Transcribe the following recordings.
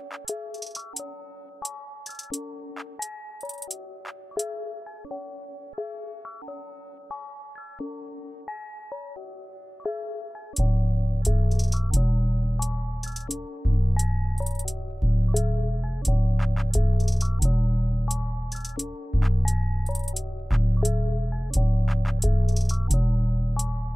you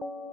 you